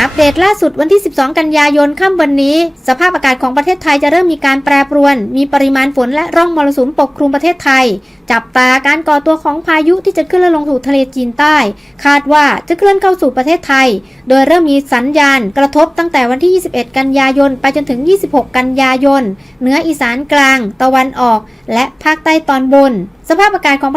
อัปเดตล่าสุดวันที่ 12 กันยายนค่ำวันนี้ สภาพอากาศของประเทศไทยจะเริ่มมีการแปรปรวน มีปริมาณฝนและร่องมรสุมปกคลุมประเทศไทย จับตาการก่อตัวของพายุที่จะเคลื่อนลงสู่ทะเลจีนใต้ คาดว่าจะเคลื่อนเข้าสู่ประเทศไทย โดยเริ่มมีสัญญาณกระทบตั้งแต่วันที่ 21 กันยายน ไปจนถึง 26 กันยายน เหนืออีสานกลาง ตะวันออก และภาคใต้ตอนบน สภาพอากาศของป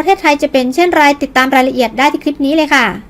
ระเทศไทยจะเป็นเช่นไรติดตามรายละเอียดได้ที่คลิปนี้เลยค่ะ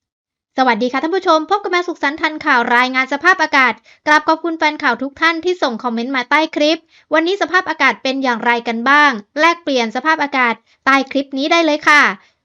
สวัสดีค่ะท่านผู้ชม พบกับแม่สุขสันต์ทันข่าวรายงานสภาพอากาศกราบขอบคุณแฟนข่าวทุกท่านที่ส่งคอมเมนต์มาใต้คลิป วันนี้สภาพอากาศเป็นอย่างไรกันบ้าง แลกเปลี่ยนสภาพอากาศใต้คลิปนี้ได้เลยค่ะ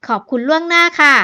ขอบคุณล่วงหน้าค่ะ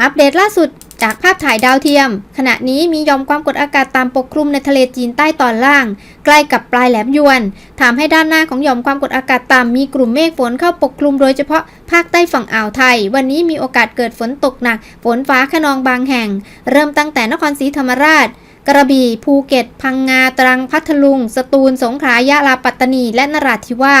อัปเดตล่าสุดจากภาพถ่ายดาวเทียม ขณะนี้มียอมความกดอากาศตามปกคลุมในทะเลจีนใต้ตอนล่าง ใกล้กับปลายแหลมยวนทำให้ด้านหน้าของยอมความกดอากาศต่ำมีกลุ่มเมฆฝนเข้าปกคลุมโดยเฉพาะภาคใต้ฝั่งอ่าวไทย วันนี้มีโอกาสเกิดฝนตกหนัก ฝนฟ้าขนองบางแห่ง เริ่มตั้งแต่นครศรีธรรมราช กระบี่ภูเก็ต พังงาตรังพัทลุง สตูลสงขลายะลาปัตตานี และนราธิวา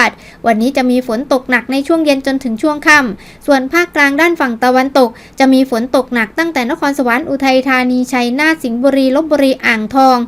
ส วันนี้จะมีฝนตกหนักในช่วงเย็นจนถึงช่วงค่ำส่วนภาคกลางด้านฝั่งตะวันตก จะมีฝนตกหนักตั้งแต่นครสวรรค์อุทัยธานีชัยนาทสิงห์บุรีลบบุรีอ่างทอง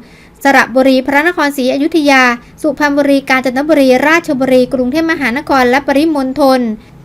สระบุรีพระนครศรีอยุธยา สุพรรณบุรีกาญจนบุรี ราชบุรี กรุงเทพมหานครและปริมณฑล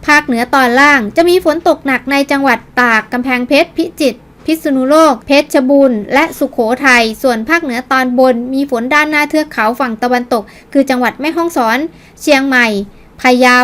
ภาคเหนือตอนล่าง จะมีฝนตกหนักในจังหวัดตากกำแพงเพชรพิจิตร พิษณุโลก เพชรบูรณ์และสุขโขทัย ส่วนภาคเหนือตอนบน มีฝนด้านหน้าเทือกเขาฝั่งตะวันตก คือจังหวัดแม่ฮ่องสอน เชียงใหม่ พะเยา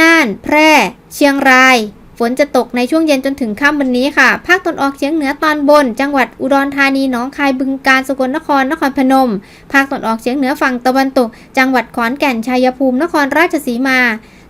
น่าน แพร่ เชียงรายฝนจะตกในช่วงเย็นจนถึงค่ำวันนี้ค่ะ ภาคตะวันออกเฉียงเหนือตอนบน จังหวัดอุดรธานี หนองคาย บึงกาฬ สกลนคร นครพนม ภาคตะวันออกเฉียงเหนือฝั่งตะวันตก จังหวัดขอนแก่น ชัยภูมิ นครราชสีมา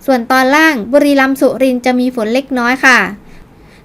ส่วนตอนล่าง บุรีรัมย์ สุรินทร์จะมีฝนเล็กน้อยค่ะ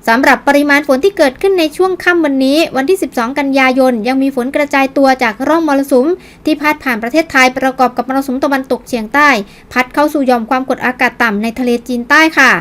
สำหรับปริมาณฝนที่เกิดขึ้นในช่วงค่ำวันนี้ วันที่ 12 กันยายน ยังมีฝนกระจายตัวจากร่องมรสุม ที่พัดผ่านประเทศไทยประกอบกับมรสุมตะวันตกเฉียงใต้ พัดเข้าสู่ยอมความกดอากาศต่ำในทะเลจีนใต้ค่ะ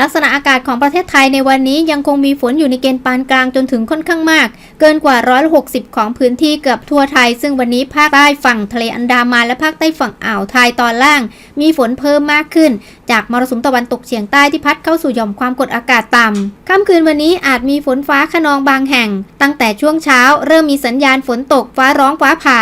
ลักษณะอากาศของประเทศไทยในวันนี้ยังคงมีฝนอยู่ในเกณฑ์ปานกลางจนถึงค่อนข้างมาก เกินกว่า160ของพื้นที่เกือบทั่วไทย ซึ่งวันนี้ภาคใต้ฝั่งทะเลอันดามันและภาคใต้ฝั่งอ่าวไทยตอนล่าง มีฝนเพิ่มมากขึ้น จากมรสุมตะวันตกเฉียงใต้ที่พัดเข้าสู่หย่อมความกดอากาศต่ำค่ำคืนวันนี้อาจมีฝนฟ้าขนองบางแห่ง ตั้งแต่ช่วงเช้า เริ่มมีสัญญาณฝนตกฟ้าร้องฟ้าผ่า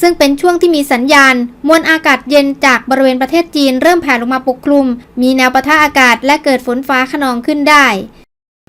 ซึ่งเป็นช่วงที่มีสัญญาณ มวลอากาศเย็นจากบริเวณประเทศจีนเริ่มแผ่ลงมาปกคลุม มีแนวปะทะอากาศและเกิดฝนฟ้าขนองขึ้นได้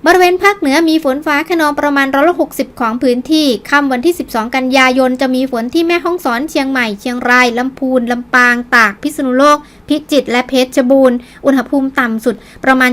บริเวณภาคเหนือมีฝนฟ้าขนองประมาณร้อยละ60ของพื้นที่ ค่ำวันที่ 12 กันยายนจะมีฝนที่แม่ฮ่องสอนเชียงใหม่ เชียงราย ลำพูน ลำปาง ตาก พิษณุโลก พิจิตร และเพชรบูรณ์ อุณหภูมิต่ำสุดประมาณ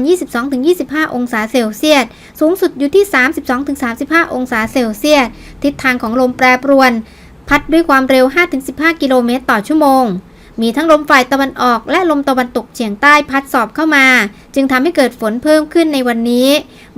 22-25 องศาเซลเซียส สูงสุดอยู่ที่ 32-35 องศาเซลเซียส ทิศทางของลมแปรปรวน พัดด้วยความเร็ว 5-15 กิโลเมตรต่อชั่วโมง มีทั้งลมฝ่ายตะวันออกและลมตะวันตกเฉียงใต้พัดสอบเข้ามา จึงทำให้เกิดฝนเพิ่มขึ้นในวันนี้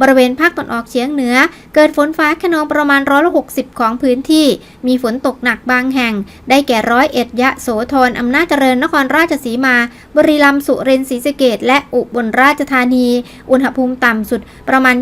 บริเวณภาคตะวันออกเฉียงเหนือ เกิดฝนฟ้าขนองประมาณร้อยละ60ของพื้นที่ มีฝนตกหนักบางแห่ง ได้แก่ร้อยเอ็ดยะโสธรอำนาจเจริญนครราชสีมา บริรัมสุรินทร์ศรีสะเกดและอุบลราชธานี อุณหภูมิต่ำสุดประมาณ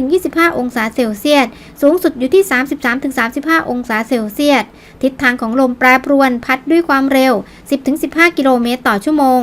23-25 องศาเซลเซียส สูงสุดอยู่ที่ 33-35 องศาเซลเซียส ทิศทางของลมแปรปรวนพัดด้วยความเร็ว 10-15 กิโลเมตรต่อชั่วโมง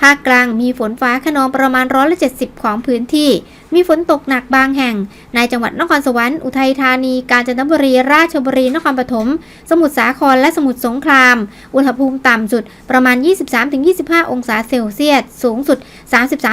ภาคกลางมีฝนฟ้าขนองประมาณร้อยละ70ของพื้นที่ มีฝนตกหนักบางแห่ง ในจังหวัดนครสวรรค์ อุทัยธานี กาญจนบุรี ราชบุรี นครปฐม สมุทรสาคร และสมุทรสงคราม อุณหภูมิต่ำสุดประมาณ 23-25 องศาเซลเซียส สูงสุด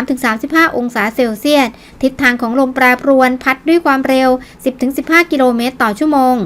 33-35 องศาเซลเซียส ทิศทางของลมแปรปรวนพัดด้วยความเร็ว 10-15 กิโลเมตรต่อชั่วโมง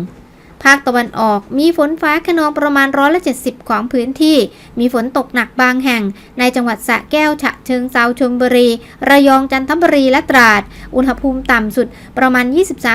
ภาคตะวันออกมีฝนฟ้าขนองประมาณร้อยละ70ของพื้นที่ มีฝนตกหนักบางแห่ง ในจังหวัดสระแก้วฉะเชิงเซาชลบุรี ระยองจันทบุรีและตราด อุณหภูมิต่ำสุดประมาณ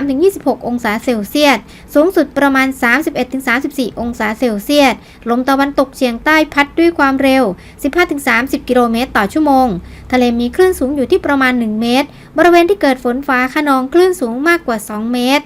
23-26 องศาเซลเซียส สูงสุดประมาณ 31-34 องศาเซลเซียส ลมตะวันตกเฉียงใต้พัดด้วยความเร็ว 15-30 กิโลเมตรต่อชั่วโมง ทะเลมีคลื่นสูงอยู่ที่ประมาณ 1 เมตร บริเวณที่เกิดฝนฟ้าขนองคลื่นสูงมากกว่า 2 เมตร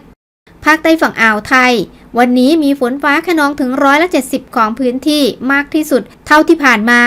ภาคใต้ฝั่งอ่าวไทย วันนี้มีฝนฟ้าขนองถึงร้อยละ70 ของพื้นที่มากที่สุด เท่าที่ผ่านมา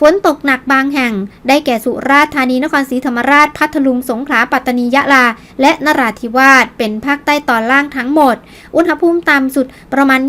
ฝนตกหนักบางแห่ง ได้แก่สุราษฎร์ธานีนครศรีธรรมราชพัทลุงสงขลาปัตตานียะลา และนราธิวาสเป็นภาคใต้ตอนล่างทั้งหมด อุณหภูมิต่ำสุดประมาณ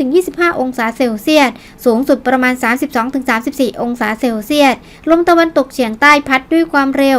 23-25 องศาเซลเซียส สูงสุดประมาณ 32-34 องศาเซลเซียส ลมตะวันตกเฉียงใต้พัดด้วยความเร็ว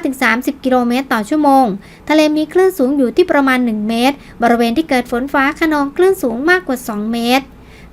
15-30 กิโลเมตรต่อชั่วโมง ทะเลมีคลื่นสูงอยู่ที่ประมาณ 1 เมตร บริเวณที่เกิดฝนฟ้าขนองคลื่นสูงมากกว่า 2 เมตร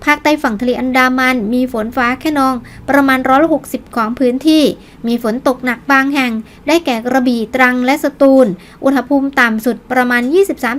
ภาคใต้ฝั่งทะเลอันดามันมีฝนฟ้าขนองประมาณร้อยละ60ของพื้นที่ มีฝนตกหนักบางแห่ง ได้แก่กระบี่ตรังและสตูล อุณหภูมิต่ำสุดประมาณ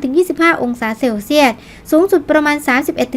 23-25 องศาเซลเซียส สูงสุดประมาณ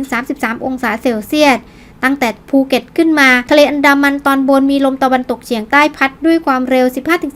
31-33 องศาเซลเซียส ตั้งแต่ภูเก็ตขึ้นมา ทะเลอันดามันตอนบนมีลมตะวันตกเฉียงใต้พัดด้วยความเร็ว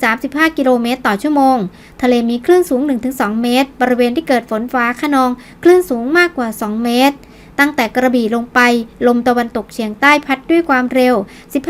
15-35 กิโลเมตรต่อชั่วโมง ทะเลมีคลื่นสูง 1-2 เมตร บริเวณที่เกิดฝนฟ้าขนองคลื่นสูงมากกว่า 2 เมตร ตั้งแต่กระบี่ลงไป ลมตะวันตกเฉียงใต้พัดด้วยความเร็ว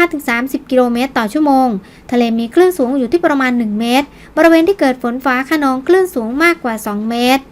15-30 กิโลเมตรต่อชั่วโมง ทะเลมีคลื่นสูงอยู่ที่ประมาณ 1 เมตร บริเวณที่เกิดฝนฟ้าขนองคลื่นสูงมากกว่า 2 เมตร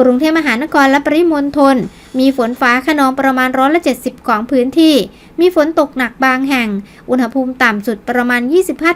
กรุงเทพมหานครและปริมณฑลมีฝนฟ้าขนองประมาณร้อยละ 70 ของพื้นที่ มีฝนตกหนักบางแห่ง อุณหภูมิต่ำสุดประมาณ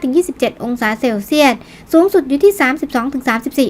25-27 องศาเซลเซียส สูงสุดอยู่ที่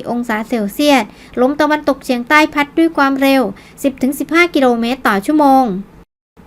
32-34 องศาเซลเซียส ลมตะวันตกเฉียงใต้พัดด้วยความเร็ว 10-15 กิโลเมตรต่อชั่วโมง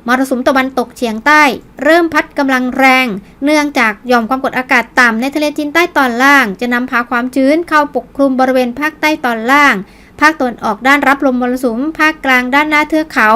มรสุมตะวันตกเฉียงใต้ เริ่มพัดกำลังแรง เนื่องจากหย่อมความกดอากาศต่ำในทะเลจีนใต้ตอนล่าง จะนำพาความชื้นเข้าปกคลุมบริเวณภาคใต้ตอนล่าง ภาคตะวันออกด้านรับลมมรสุม ภาคกลางด้านหน้าเทือกเขา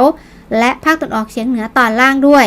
และภาคตะวันออกเฉียงเหนือตอนล่างด้วย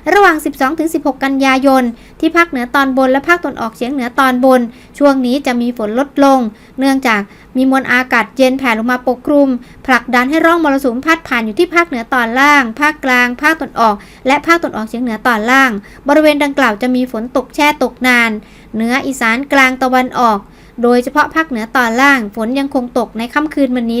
ระหว่าง 12-16 กันยายน ที่ภาคเหนือตอนบนและภาคตะวันออกเฉียงเหนือตอนบน ช่วงนี้จะมีฝนลดลง เนื่องจากมีมวลอากาศเย็นแผ่ลงมาปกคลุม ผลักดันให้ร่องมรสุมพัดผ่านอยู่ที่ภาคเหนือตอนล่าง ภาคกลาง ภาคตะวันออก และภาคตะวันออกเฉียงเหนือตอนล่าง บริเวณดังกล่าวจะมีฝนตกแช่ตกนาน เหนืออีสานกลางตะวันออก โดยเฉพาะภาคเหนือตอนล่างฝนยังคงตกในค่ำคืนวันนี้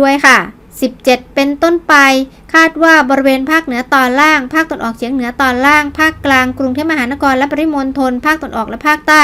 ด้วยค่ะ 17 เป็นต้นไป คาดว่าบริเวณภาคเหนือตอนล่าง ภาคตะวันออกเฉียงเหนือตอนล่าง ภาคกลางกรุงเทพมหานครและปริมณฑลภาคตะวันออกและภาคใต้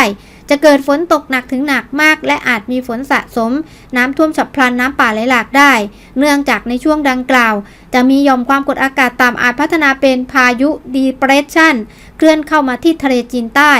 จะเกิดฝนตกหนักถึงหนักมาก และอาจมีฝนสะสม น้ำท่วมฉับพลันน้ำป่าไหลหลากได้ เนื่องจากในช่วงดังกล่าว จะมีหย่อมความกดอากาศต่ำอาจพัฒนาเป็นพายุดีเปรสชันเคลื่อนเข้ามาที่ทะเลจีนใต้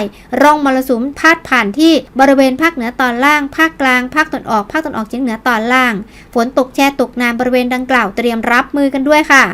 ร่องมรสุมพาดผ่านที่บริเวณภาคเหนือตอนล่าง ภาคกลาง ภาคตะวันออกภาคตะวันออกเฉียงเหนือตอนล่าง ฝนตกแช่ตกนานบริเวณดังกล่าวเตรียมรับมือกันด้วยค่ะ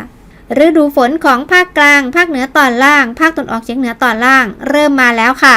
ฤดูฝนของภาคกลาง ภาคเหนือตอนล่าง ภาคตะวันออกเฉียงเหนือตอนล่าง เริ่มมาแล้วค่ะ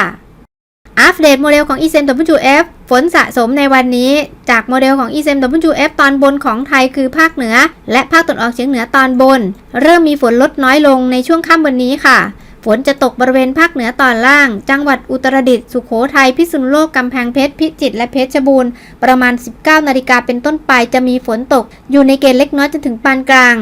อัปเดตโมเดลของ ECMWF ฝนสะสมในวันนี้ จากโมเดลของ ECMWF ตอนบนของไทยคือภาคเหนือ และภาคตะวันออกเฉียงเหนือตอนบน เริ่มมีฝนลดน้อยลงในช่วงค่ำวันนี้ค่ะ ฝนจะตกบริเวณภาคเหนือตอนล่าง จังหวัดอุตรดิตถ์สุโขทัยพิษณุโลกกำแพงเพชรพิจิตรและเพชรบูรณ์ประมาณ 19 นาฬิกาเป็นต้นไปจะมีฝนตก อยู่ในเกณฑ์เล็กน้อยจนถึงปานกลาง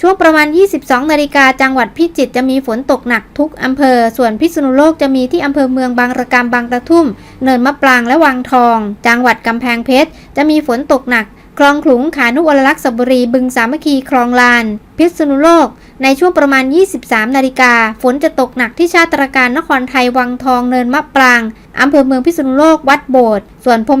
ช่วงประมาณ 22 นาฬิกาจังหวัดพิจิตรจะมีฝนตกหนักทุกอำเภอ ส่วนพิษณุโลกจะมีที่อำเภอเมืองบางระกำบางตะทุ่ม เนินมะปรางและวังทอง จังหวัดกำแพงเพชร จะมีฝนตกหนัก คลองขลุงขานุวรลักษ์สบุรีบึงสามัคคีคลองลาน พิษณุโลก ในช่วงประมาณ 23 นาฬิกา ฝนจะตกหนักที่ชาติตรการนครไทยวังทองเนินมะปรางอำเภอเมืองพิษณุโลกวัดโบสถ์ส่วนพรม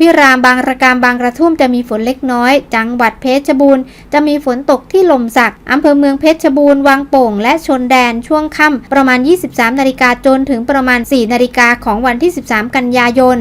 พิรามบางระกามบางกระทุ่มจะมีฝนเล็กน้อย จังหวัดเพชรบูรณ์จะมีฝนตกที่ลมสักอำเภอเมืองเพชรบูรณ์วังโป่ง และชนแดนช่วงค่ำประมาณ 23 นาฬิกาจนถึงประมาณ 4 นาฬิกาของวันที่ 13 กันยายน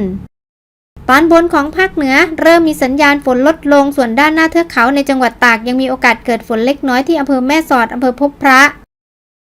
ตอนบนของภาคเหนือเริ่มมีสัญญาณฝนลดลง ส่วนด้านหน้าเทือกเขาในจังหวัดตากยังมีโอกาสเกิดฝนเล็กน้อยที่อำเภอแม่สอดอำเภอพบพระ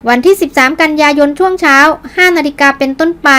วันที่ 13 กันยายนช่วงเช้า 5 นาฬิกาเป็นต้นไป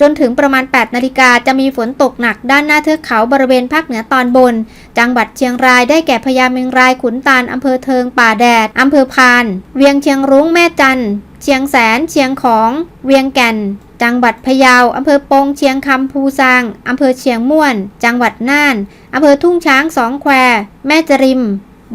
จนถึงประมาณ 8 นาฬิกาจะมีฝนตกหนักด้านหน้าเทือกเขาบริเวณภาคเหนือตอนบน จังหวัดเชียงรายได้แก่พญาเมงรายขุนตาลอำเภอเทิงป่าแดดอำเภอพาน เวียงเชียงรุ้งแม่จันเชียงแสน เชียงของ เวียงแก่น จังหวัดพะเยาอำเภอปงเชียงคำภูซางอำเภอเชียงม่วน จังหวัดน่านอำเภอทุ่งช้างสองแคว แม่จริม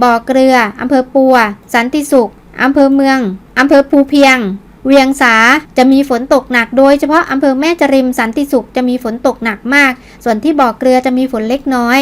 บ่อเกลืออำเภอปัว สันติสุขอำเภอเมืองอำเภอภูเพียง เวียงสาจะมีฝนตกหนักโดยเฉพาะอำเภอแม่จริมสันติสุขจะมีฝนตกหนักมาก ส่วนที่บ่อเกลือจะมีฝนเล็กน้อย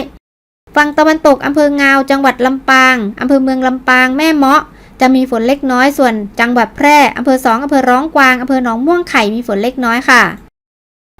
ฝั่งตะวันตกอำเภองาว จังหวัดลำปางอำเภอเมืองลำปางแม่เมาะ จะมีฝนเล็กน้อยส่วนจังหวัดแพร่อำเภอสองอำเภอร้องกวางอำเภอหนองม่วงไข่มีฝนเล็กน้อยค่ะ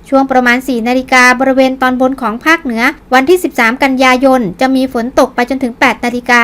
ช่วงประมาณ 4 นาฬิกาบริเวณตอนบนของภาคเหนือ วันที่ 13 กันยายน จะมีฝนตกไปจนถึง 8 นาฬิกา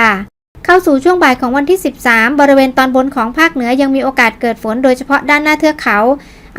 เข้าสู่ช่วงบ่ายของวันที่ 13 บริเวณตอนบนของภาคเหนือยังมีโอกาสเกิดฝนโดยเฉพาะด้านหน้าเทือกเขา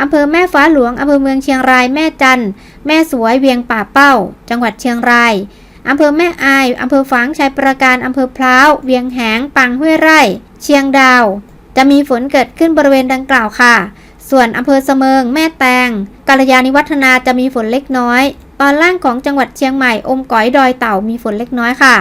อำเภอแม่ฟ้าหลวงอำเภอเมืองเชียงรายแม่จันแม่สวยเวียงป่าเป้า จังหวัดเชียงราย อำเภอแม่อายอำเภอฝางชัยประการอำเภอพร้าวเวียงแหง ปังห้วยไร่ เชียงดาว จะมีฝนเกิดขึ้นบริเวณดังกล่าวค่ะ ส่วนอำเภอเสมิง แม่แตงกาลยานิวัฒนาจะมีฝนเล็กน้อย ตอนล่างของจังหวัดเชียงใหม่อมก๋อยดอยเต่ามีฝนเล็กน้อยค่ะ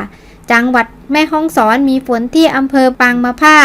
จังหวัดแม่ฮ่องสอนมีฝนที่อำเภอปางมะผ้า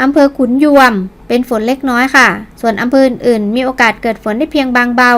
อำเภอขุนยวม เป็นฝนเล็กน้อยค่ะ ส่วนอำเภออื่นๆมีโอกาสเกิดฝนได้เพียงบางเบา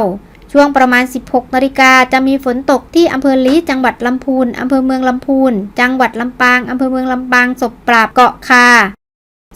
ช่วงประมาณ 16นาฬิกาจะมีฝนตกที่อำเภอลีจังหวัดลำพูนอำเภอเมืองลำพูน จังหวัดลำปางอำเภอเมืองลำปางศพปราบเกาะคา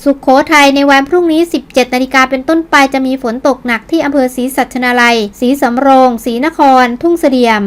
สุขโขทัยในวันพรุ่งนี้ 17 นาฬิกาเป็นต้นไปจะมีฝนตกหนักที่อำเภอศรีสัชนาลัยศรีสำโรงศรีนคร ทุ่งเสดียม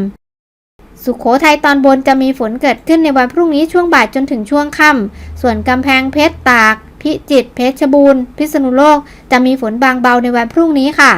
สุขโขทัยตอนบนจะมีฝนเกิดขึ้นในวันพรุ่งนี้ช่วงบ่ายจนถึงช่วงค่ำส่วนกำแพงเพชรตาก พิจิตรเพชรบูรณ์ พิษณุโลก จะมีฝนบางเบาในวันพรุ่งนี้ค่ะ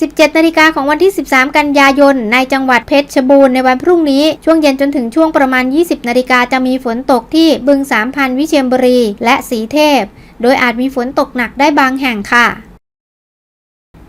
17 นาฬิกาของวันที่ 13 กันยายน ในจังหวัดเพชรบูรณ์ในวันพรุ่งนี้ ช่วงเย็นจนถึงช่วงประมาณ 20 นาฬิกาจะมีฝนตกที่บึงสามพันวิเชียรบุรี และสีเทพ โดยอาจมีฝนตกหนักได้บางแห่งค่ะ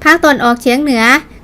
ภาคตะวันออกเฉียงเหนือ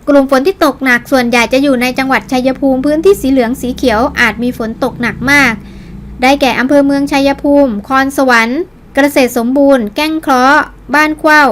กลุ่มฝนที่ตกหนักส่วนใหญ่จะอยู่ในจังหวัดชัยภูมิพื้นที่สีเหลืองสีเขียวอาจมีฝนตกหนักมาก ได้แก่อำเภอเมืองชัยภูมิ คอนสวรรค์ เกษตรสมบูรณ์ แก้งเคราะห์บ้านเข้า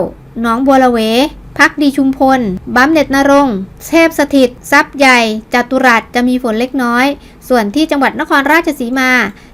หนองบัวละเว พักดีชุมพล บัมเด็ดนรงเทพสถิต ทรัพย์ใหญ่จัตุรัสจะมีฝนเล็กน้อย ส่วนที่จังหวัดนครราชสีมา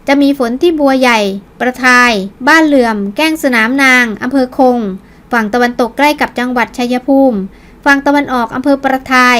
จะมีฝนที่บัวใหญ่ ประทาย บ้านเหลื่อม แก้งสนามนาง อำเภอคง ฝั่งตะวันตกใกล้กับจังหวัดชัยภูมิ ฝั่งตะวันออกอำเภอประทาย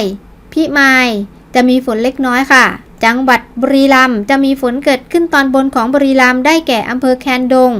พิมาย จะมีฝนเล็กน้อยค่ะ จังหวัดบุรีรัมย์จะมีฝนเกิดขึ้นตอนบนของบุรีรัมย์ได้แก่อำเภอแคนดง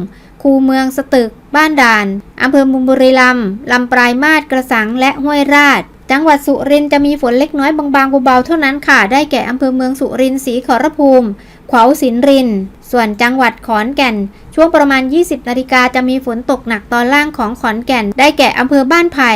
คูเมืองสตึก บ้านด่าน อำเภอมุมบุรีรัมย์ลำปลายมาศกระสัง และห้วยราช จังหวัดสุรินทร์จะมีฝนเล็กน้อยบางๆเบาๆเท่านั้นค่ะ ได้แก่อำเภอเมืองสุรินทร์ศรีขอรภูมิขวาวสินรินทร์ส่วนจังหวัดขอนแก่น ช่วงประมาณ 20 นาฬิกาจะมีฝนตกหนักตอนล่างของขอนแก่น ได้แก่อำเภอบ้านไผ่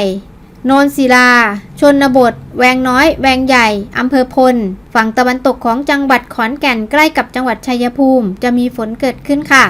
โนนศิลา ชนบท แวงน้อย แวงใหญ่ อำเภอพล ฝั่งตะวันตกของจังหวัดขอนแก่นใกล้กับจังหวัดชัยภูมิ จะมีฝนเกิดขึ้นค่ะ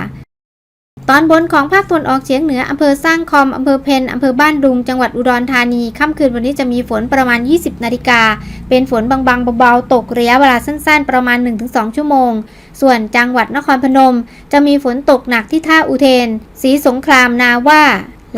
ตอนบนของภาคตะวันออกเฉียงเหนืออำเภอสร้างคอมอำเภอเพนอำเภอบ้านดุง จังหวัดอุดรธานีค่ำคืนวันนี้จะมีฝนประมาณ 20 นาฬิกา เป็นฝนบางๆเบาๆ ตกระยะเวลาสั้นๆ ประมาณ 1-2 ชั่วโมง ส่วนจังหวัดนครพนม จะมีฝนตกหนักที่ท่าอุเทน สีสงครามนาว่า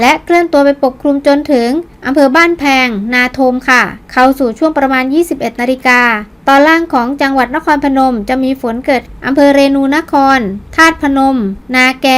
และเคลื่อนตัวไปปกคลุมจนถึงอำเภอบ้านแพง นาทมค่ะ เข้าสู่ช่วงประมาณ 21 นาฬิกา ตอนล่างของจังหวัดนครพนมจะมีฝนเกิดอำเภอเรนูนคร ธาตุพนม นาแก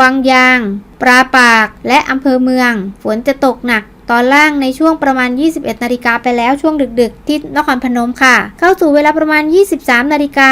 วังยาง ปราปาก และอำเภอเมือง ฝนจะตกหนักตอนล่างในช่วงประมาณ 21 นาฬิกาไปแล้วช่วงดึก ๆ ที่นครพนมค่ะ เข้าสู่เวลาประมาณ 23 นาฬิกา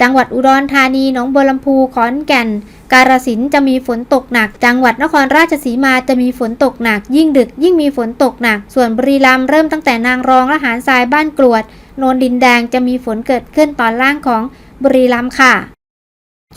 จังหวัดอุดรธานี หนองบัวลำพู ขอนแก่น กาฬสินธุ์จะมีฝนตกหนัก จังหวัดนครราชสีมาจะมีฝนตกหนัก ยิ่งดึกยิ่งมีฝนตกหนัก ส่วนบุรีรัมย์เริ่มตั้งแต่นางรองและหารทรายบ้านกรวดโนนดินแดงจะมีฝนเกิดขึ้นตอนล่างของบุรีรัมย์ค่ะ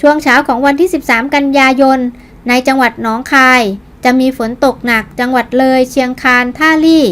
ช่วงเช้าของวันที่ 13 กันยายน ในจังหวัดหนองคาย จะมีฝนตกหนัก จังหวัดเลย เชียงคานท่าลี่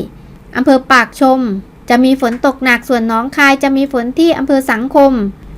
อำเภอปากชม จะมีฝนตกหนักส่วนหนองคายจะมีฝนที่อำเภอสังคม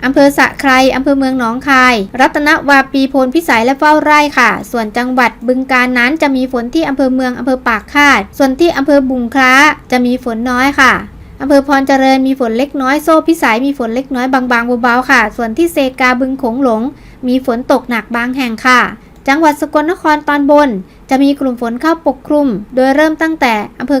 อำเภอสะไครอำเภอเมืองหนองคาย รัตนวาปีโพนพิสัยและเฝ้าไร่ค่ะ ส่วนจังหวัดบึงกาฬนั้นจะมีฝนที่อำเภอเมืองอำเภอปากคาด ส่วนที่อำเภอบุงคล้าจะมีฝนน้อยค่ะอำเภอพรเจริญมีฝนเล็กน้อยโซ่พิสัยมีฝนเล็กน้อยบางๆเบาๆค่ะ ส่วนที่เซกาบึงโขงหลง มีฝนตกหนักบางแห่งค่ะ จังหวัดสกลนครตอนบน จะมีกลุ่มฝนเข้าปกคลุม โดยเริ่มตั้งแต่อำเภอ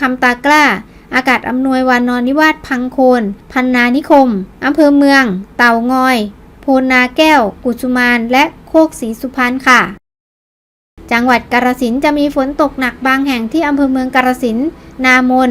คำตากล้า อากาศอำนวยวานอนนิวาสพังโคน พันนานิคม อำเภอเมือง เต่างอย โพนาแก้ว กุสุมาน และโคกศรีสุพรรณค่ะ จังหวัดกาฬสินจะมีฝนตกหนักบางแห่งที่อำเภอเมืองกาฬสินนามน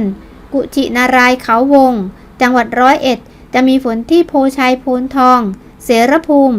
กุจินารายเขาวง จังหวัดร้อยเอ็ด จะมีฝนที่โพชัยโพนทอง เสรภูมิ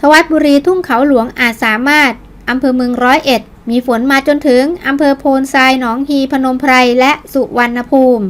ทวัดบุรีทุ่งเขาหลวงอาจสามารถอำเภอเมืองร้อยเอ็ด มีฝนมาจนถึงอำเภอโพนทรายหนองฮีพนมไพรและสุวรรณภูมิ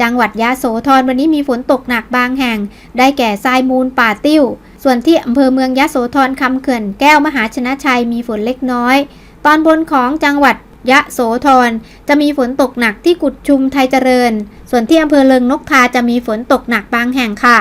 จังหวัดยะโสธรวันนี้มีฝนตกหนักบางแห่ง ได้แก่ทรายมูลป่าติ้ว ส่วนที่อำเภอเมืองยะโสธรคำเขื่อนแก้วมหาชนะชัยมีฝนเล็กน้อย ตอนบนของจังหวัดยะโสธรจะมีฝนตกหนักที่กุดชุมไทยเจริญ ส่วนที่อำเภอเลิงนกทาจะมีฝนตกหนักบางแห่งค่ะ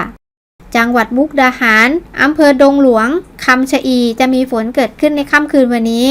จังหวัดมุกดาหารอำเภอดงหลวงคำชะอีจะมีฝนเกิดขึ้นในค่ำคืนวันนี้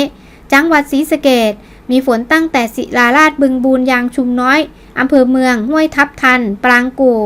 จังหวัดศรีสะเกดมีฝนตั้งแต่ศิลาราชบึงบูนยางชุมน้อย อำเภอเมืองห้วยทับทัน ปรางกู่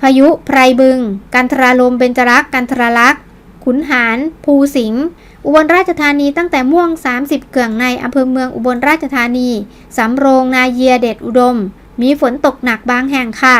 พายุไพรบึง กันทราลมเบญจรักษ์กันทราลักษ์ขุนหาร ภูสิงห์อุบลราชธานีตั้งแต่ม่วง 30 เกื่องในอำเภอเมืองอุบลราชธานี สำโรงนาเยียเดชอุดม มีฝนตกหนักบางแห่งค่ะ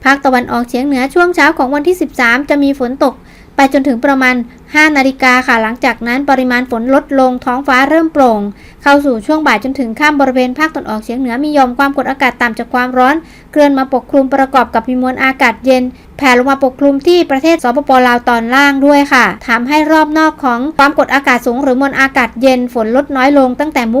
ภาคตะวันออกเฉียงเหนือช่วงเช้าของวันที่ 13 จะมีฝนตก ไปจนถึงประมาณ 5 นาฬิกาค่ะ หลังจากนั้นปริมาณฝนลดลงท้องฟ้าเริ่มโปร่ง เข้าสู่ช่วงบ่ายจนถึงข้ามบริเวณภาคตะวันออกเฉียงเหนือมียอมความกดอากาศต่ำจากความร้อน เคลื่อนมาปกคลุมประกอบกับมีมวลอากาศเย็น แผ่ลงมาปกคลุมที่ประเทศสปปลาวตอนล่างด้วยค่ะทำให้รอบนอกของความกดอากาศสูง หรือมวลอากาศเย็นฝนลดน้อยลง ตั้งแต่มุ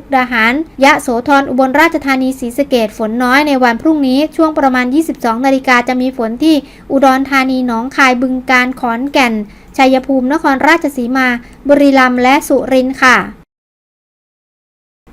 กดาหาร ยะโสธรอุบลราชธานีศรีสะเกดฝนน้อยในวันพรุ่งนี้ช่วงประมาณ 22 นาฬิกาจะมีฝนที่อุดรธานีหนองคายบึงกาฬขอนแก่น ชัยภูมิ นครราชสีมา บุรีรัมย์และสุรินทร์ค่ะ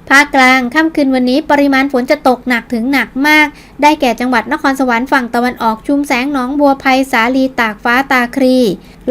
ภาคกลางค่ำคืนวันนี้ปริมาณฝนจะตกหนักถึงหนักมาก ได้แก่จังหวัดนครสวรรค์ฝั่งตะวันออกชุมแสงหนองบัวไพสาลีตากฟ้าตาครี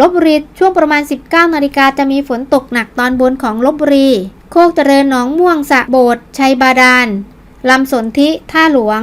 ลบบุรีช่วงประมาณ 19นาฬิกาจะมีฝนตกหนักตอนบนของลบบุรี โคกเจริญหนองม่วงสะโบดชัยบาดาลลำสนธิท่าหลวง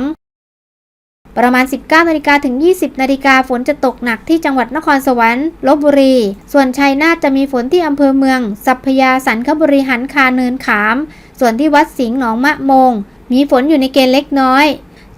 ประมาณ 19นาฬิกาถึง 20นาฬิกาฝนจะตกหนักที่จังหวัดนครสวรรค์ลบบุรี ส่วนชัยนาทจะมีฝนที่อำเภอเมือง สัพยาสันคบุรีหันคาเนินขาม ส่วนที่วัดสิงห์หนองมะมง มีฝนอยู่ในเกณฑ์เล็กน้อย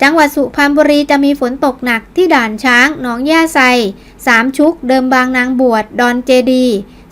จังหวัดสุพรรณบุรีจะมีฝนตกหนักที่ด่านช้างหนองย่าไซสามชุก เดิมบางนางบวชดอนเจดี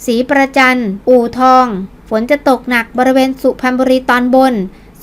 ศรีประจันอู่ทอง ฝนจะตกหนักบริเวณสุพรรณบุรีตอนบน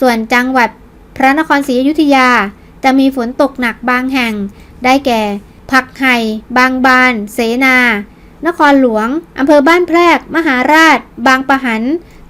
ส่วนจังหวัดพระนครศรีอยุธยา จะมีฝนตกหนักบางแห่ง ได้แก่ ผักไห่ บางบาน เสนา นครหลวง อำเภอบ้านแพรก มหาราช บางปะหัน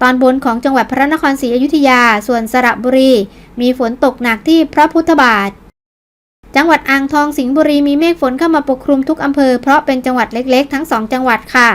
ตอนบนของจังหวัดพระนครศรีอยุธยา ส่วนสระบุรี มีฝนตกหนักที่พระพุทธบาท จังหวัดอ่างทองสิงห์บุรีมีเมฆฝนเข้ามาปกคลุมทุกอำเภอ เพราะเป็นจังหวัดเล็กๆ ทั้งสองจังหวัดค่ะ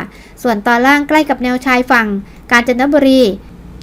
ส่วนตอนล่างใกล้กับแนวชายฝั่ง กาญจนบุรี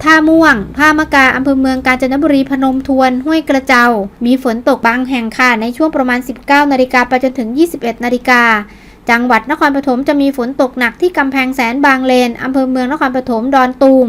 ท่าม่วงท่ามะกาอำเภอเมืองกาญจนบุรีพนมทวน ห้วยกระเจา มีฝนตกบางแห่งค่ะ ในช่วงประมาณ 19 นาฬิกาไปจนถึง 21 นาฬิกา จังหวัดนครปฐมจะมีฝนตกหนักที่กำแพงแสนบางเลนอำเภอเมืองนครปฐมดอนตูม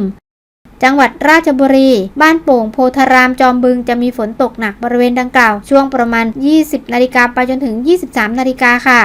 จังหวัดราชบุรี บ้านโป่งโพธารามจอมบึงจะมีฝนตกหนักบริเวณดังกล่าว ช่วงประมาณ 20 นาฬิกาไปจนถึง 23 นาฬิกาค่ะ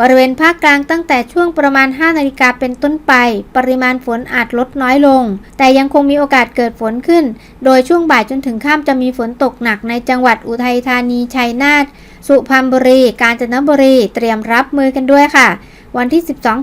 บริเวณภาคกลางตั้งแต่ช่วงประมาณ 5 นาฬิกาเป็นต้นไป ปริมาณฝนอาจลดน้อยลง แต่ยังคงมีโอกาสเกิดฝนขึ้น โดยช่วงบ่ายจนถึงค่ำจะมีฝนตกหนักในจังหวัดอุทัยธานี ชัยนาท สุพรรณบุรี กาญจนบุรี เตรียมรับมือกันด้วยค่ะ วันที่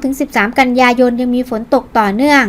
12-13 กันยายนยังมีฝนตกต่อเนื่อง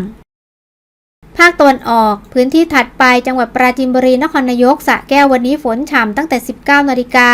ภาคตะวันออก พื้นที่ถัดไปจังหวัดปราจีนบุรีนครนายกสระแก้ววันนี้ฝนฉ่ำตั้งแต่ 19 นาฬิกา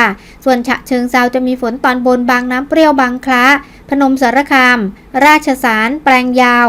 ส่วนฉะเชิงเซาจะมีฝนตอนบนบางน้ำเปรี้ยวบางคล้า พนมสารคาม ราชสาร แปลงยาว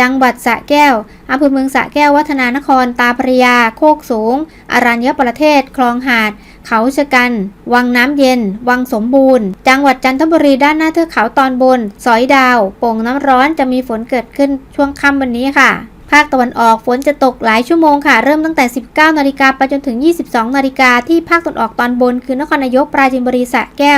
จังหวัดสระแก้วอำเภอเมืองสระแก้ววัฒนานคร ตาพระยา โคกสูง อรัญญประเทศ คลองหาด เขาชะกัน วังน้ำเย็น วังสมบูรณ์ จังหวัดจันทบุรีด้านหน้าเทือกเขาตอนบน สอยดาว โป่งน้ำร้อนจะมีฝนเกิดขึ้นช่วงค่ำวันนี้ค่ะ ภาคตะวันออกฝนจะตกหลายชั่วโมงค่ะ เริ่มตั้งแต่ 19 นาฬิกาไปจนถึง 22 นาฬิกาที่ภาคตะวันออกตอนบน คือนครนายกปราจีนบุรีสระแก้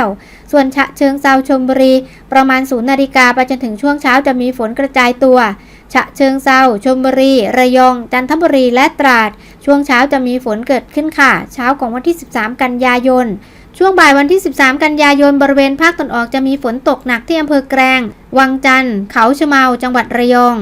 ว ส่วนฉะเชิงเซาชลบุรี ประมาณ 0 นาฬิกาไปจนถึงช่วงเช้าจะมีฝนกระจายตัว ฉะเชิงเซาชลบุรี ระยอง จันทบุรีและตราด ช่วงเช้าจะมีฝนเกิดขึ้นค่ะ เช้าของวันที่ 13 กันยายนช่วงบ่ายวันที่ 13 กันยายน บริเวณภาคตะวันออกจะมีฝนตกหนักที่อำเภอแกลงวังจันทร์เขาชะเมา จังหวัดระยอง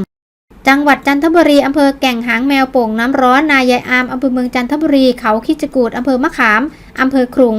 จังหวัดจันทบุรีอำเภอแก่งหางแมวโป่งน้ำร้อนนายายอามอำเภอเมืองจันทบุรีเขาคิดจกูดอำเภอมะขามอำเภอขลุง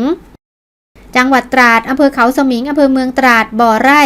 จังหวัดตราดอำเภอเขาสมิงอำเภอเมืองตราดบ่อไร่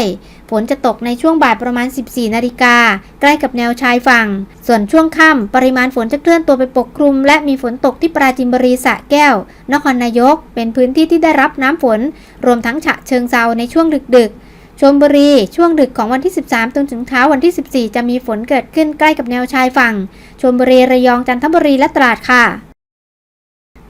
ฝนจะตกในช่วงบ่ายประมาณ 14 นาฬิกา ใกล้กับแนวชายฝั่ง ส่วนช่วงค่ำปริมาณฝนจะเคลื่อนตัวไปปกคลุม และมีฝนตกที่ปราจีนบุรีสะแก้ว นครนายก เป็นพื้นที่ที่ได้รับน้ำฝน รวมทั้งฉะเชิงเซาในช่วงดึกๆ ชลบุรีช่วงดึกของวันที่ 13 จนถึงเช้าวันที่ 14 จะมีฝนเกิดขึ้นใกล้กับแนวชายฝั่งชลบุรีระยองจันทบุรีและตราดค่ะ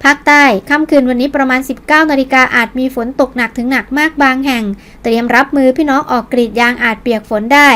ภาคใต้ค่ำคืนวันนี้ประมาณ 19 นาฬิกาอาจมีฝนตกหนักถึงหนักมากบางแห่ง เตรียมรับมือพี่น้องออกกรีดยางอาจเปียกฝนได้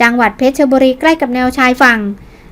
จังหวัดเพชรบุรีใกล้กับแนวชายฝั่ง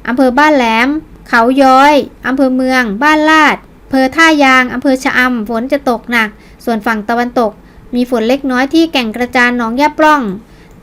อำเภอบ้านแหลม เขาย้อยอำเภอเมือง บ้านลาดอำเภอท่ายางอำเภอชะอำฝนจะตกหนัก ส่วนฝั่งตะวันตก มีฝนเล็กน้อยที่แก่งกระจานหนองยาปล้อง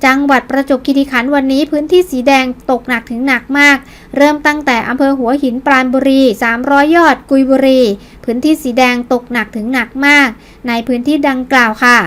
จังหวัดประจวบคีรีขันธ์วันนี้พื้นที่สีแดงตกหนักถึงหนักมาก เริ่มตั้งแต่อำเภอหัวหินปราณบุรี 300 ยอด กุยบุรี พื้นที่สีแดงตกหนักถึงหนักมาก ในพื้นที่ดังกล่าวค่ะ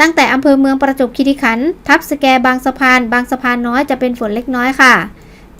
ตั้งแต่อำเภอเมืองประจวบคีรีขันธ์ทับสแกบางสะพาน บางสะพานน้อยจะเป็นฝนเล็กน้อยค่ะ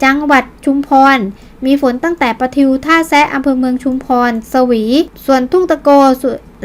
จังหวัดชุมพร มีฝนตั้งแต่ประทิวท่าแซะอำเภอเมืองชุมพร สวี ส่วนทุ่งตะโก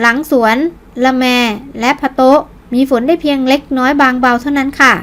หลังสวน ละแม และพะโตะมีฝนได้เพียงเล็กน้อยบางเบาเท่านั้นค่ะ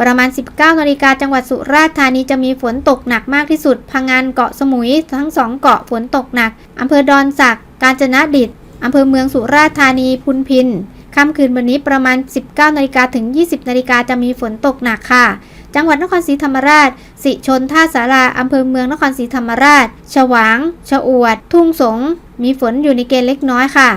ประมาณ 19นาฬิกาจังหวัดสุราษฎร์ธานีจะมีฝนตกหนักมากที่สุด พังงานเกาะสมุย ทั้งสองเกาะฝนตกหนัก อำเภอดอนสัก กาญจนดิตอำเภอเมืองสุราษฎร์ธานี พุนพิน ค่ำคืนวันนี้ประมาณ 19นาฬิกาถึง 20นาฬิกาจะมีฝนตกหนักค่ะ จังหวัดนครศรีธรรมราช สิชนท่าสาราอำเภอเมืองนครศรีธรรมราช ฉวางชะอวด ทุ่งสง มีฝนอยู่ในเกณฑ์เล็กน้อยค่ะ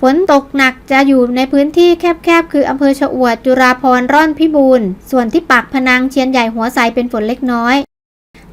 ฝนตกหนักจะอยู่ในพื้นที่แคบๆ คืออำเภอชะอวด จุราพรร่อนพิบูลส่วนที่ปากพนังเชียนใหญ่หัวไซเป็นฝนเล็กน้อย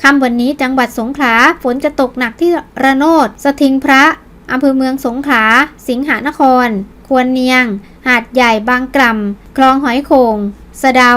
ค่ำวันนี้จังหวัดสงขลาฝนจะตกหนักที่ระโนด สทิงพระอำเภอเมืองสงขลา สิงหานคร ควรเนียง หาดใหญ่บางกล่ำ คลองหอยโขงสะเดา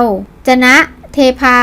จะนะ เทพา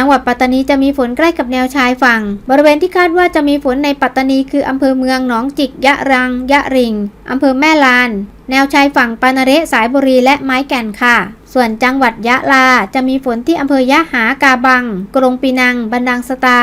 จังหวัดปัตตานีจะมีฝนใกล้กับแนวชายฝั่ง บริเวณที่คาดว่าจะมีฝนในปัตตานีคืออำเภอเมืองหนองจิก ยะรัง ยะริง อำเภอแม่ลาน แนวชายฝั่งปานาเรสายบุรีและไม้แก่นค่ะ ส่วนจังหวัดยะลาจะมีฝนที่อำเภอยะหากาบัง กรงปีนัง บันดังสตา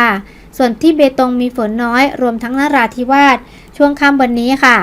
ส่วนที่เบตงมีฝนน้อย รวมทั้งนราธิวาส ช่วงค่ำวันนี้ค่ะ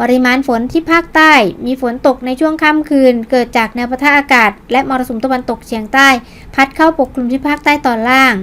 ปริมาณฝนที่ภาคใต้มีฝนตกในช่วงค่ำคืน เกิดจากแนวปะทะอากาศ และมรสุมตะวันตกเฉียงใต้ พัดเข้าปกคลุมที่ภาคใต้ตอนล่าง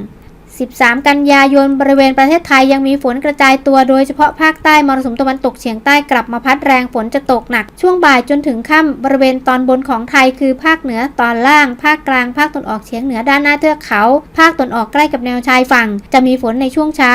13 กันยายนบริเวณประเทศไทยยังมีฝนกระจายตัวโดยเฉพาะภาคใต้มรสุมตะวันตกเฉียงใต้กลับมาพัดแรงฝนจะตกหนัก ช่วงบ่ายจนถึงค่ำบริเวณตอนบนของไทยคือภาคเหนือตอนล่าง ภาคกลางภาคตะวันออกเฉียงเหนือด้านหน้าเทือกเขา ภาคตะวันออกใกล้กับแนวชายฝั่ง จะมีฝนในช่วงเช้า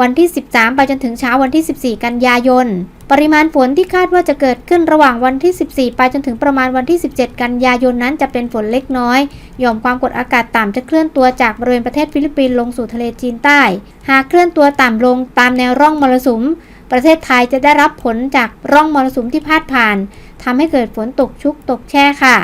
วันที่ 13 ไปจนถึงเช้าวันที่ 14 กันยายน ปริมาณฝนที่คาดว่าจะเกิดขึ้นระหว่างวันที่ 14 ไปจนถึงประมาณวันที่ 17 กันยายนนั้นจะเป็นฝนเล็กน้อย หย่อมความกดอากาศต่ำจะเคลื่อนตัวจากบริเวณประเทศฟิลิปปินส์ลงสู่ทะเลจีนใต้ หากเคลื่อนตัวต่ำลงตามแนวร่องมรสุม ประเทศไทยจะได้รับผลจากร่องมรสุมที่พาดผ่านทำให้เกิดฝนตกชุกตกแช่ค่ะ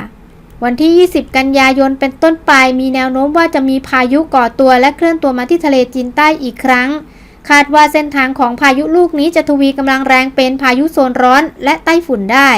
วันที่ 20 กันยายน เป็นต้นไป มีแนวโน้มว่าจะมีพายุก่อตัวและเคลื่อนตัวมาที่ทะเลจีนใต้อีกครั้ง คาดว่าเส้นทางของพายุลูกนี้จะทวีกำลังแรงเป็นพายุโซนร้อนและไต้ฝุ่นได้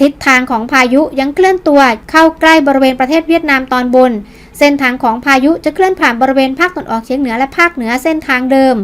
ทิศทางของพายุยังเคลื่อนตัวเข้าใกล้บริเวณประเทศเวียดนามตอนบน เส้นทางของพายุจะเคลื่อนผ่านบริเวณภาคตะวันออกเฉียงเหนือและภาคเหนือเส้นทางเดิม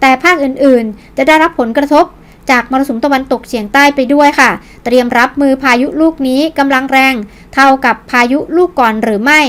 แต่ภาคอื่นๆ จะได้รับผลกระทบจากมรสุมตะวันตกเฉียงใต้ไปด้วยค่ะ เตรียมรับมือพายุลูกนี้กำลังแรง เท่ากับพายุลูกก่อนหรือไม่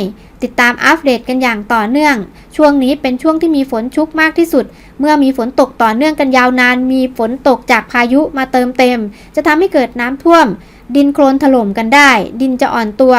ติดตามอัปเดตกันอย่างต่อเนื่อง ช่วงนี้เป็นช่วงที่มีฝนชุกมากที่สุด เมื่อมีฝนตกต่อเนื่องกันยาวนาน มีฝนตกจากพายุมาเติมเต็ม จะทำให้เกิดน้ำท่วม ดินโคลนถล่มกันได้ ดินจะอ่อนตัว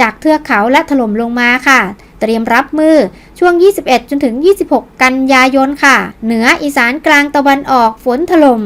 จากเทือกเขาและถล่มลงมาค่ะเตรียมรับมือช่วง 21 จนถึง 26 กันยายนค่ะ เหนืออีสานกลางตะวันออกฝนถล่ม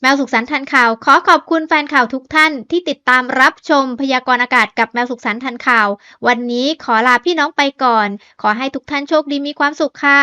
แมวสุขสันต์ทันข่าว ขอขอบคุณแฟนข่าวทุกท่านที่ติดตามรับชมพยากรณ์อากาศกับแมวสุขสันต์ทันข่าว วันนี้ขอลาพี่น้องไปก่อน ขอให้ทุกท่านโชคดีมีความสุขค่ะ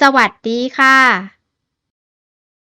สวัสดีค่ะ